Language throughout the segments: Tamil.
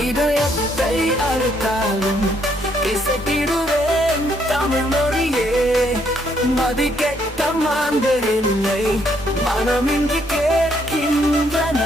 இதயத்தை அறுத்தாலும் இசைத்திடுவேன் தமிழ் மொழியே மதி கெட்ட மாந்தரில்லை மனமின்றி கேட்கின்றன.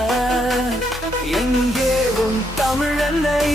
எங்கே உன் தமிழல்லை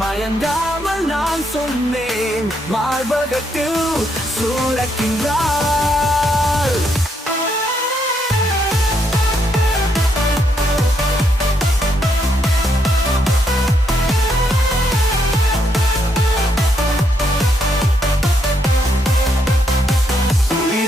மயங்காமல் நான் சொன்னேன். மார்பகத்தில் சூழக்கின்றாள்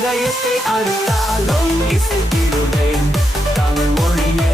இதயத்தை அறுத்தாலும் இசைத்திடுவேன் தமிழ் மொழியே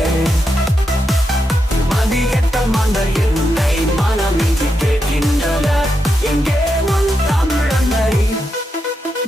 மதியத்த மந்த என்னை மனமின்றி கேட்கின்றன எங்கே உன் தமிழனை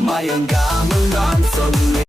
மயங்காமல் நான் சொன்னேன்